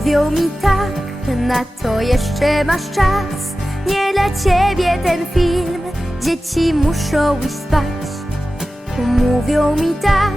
Mówią mi tak, na to jeszcze masz czas. Nie dla ciebie ten film, dzieci muszą iść spać. Mówią mi tak,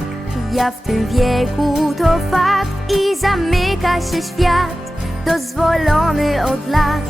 ja w tym wieku to fakt i zamyka się świat, dozwolony od lat.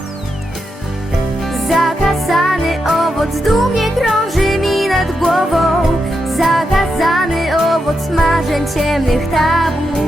Zakazany owoc dumnie krąży mi nad głową, zakazany owoc marzeń ciemnych tabu.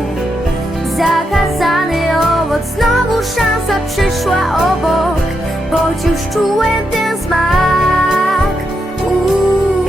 Szansa przyszła obok, choć już czułem ten smak. Uuu.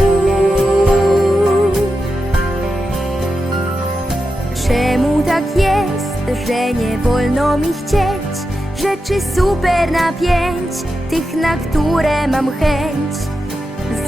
Czemu tak jest, że nie wolno mi chcieć rzeczy super na pięć, tych na które mam chęć?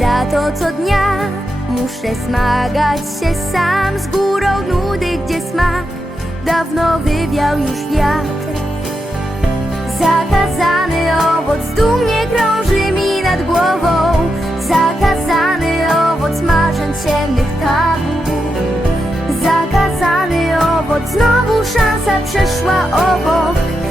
Za to co dnia muszę zmagać się sam z górą nudy, gdzie smak dawno wywiał już wiatr. Zakazany owoc dumnie krąży mi nad głową, zakazany owoc marzeń ciemnych tabu. Zakazany owoc, znowu szansa przeszła obok,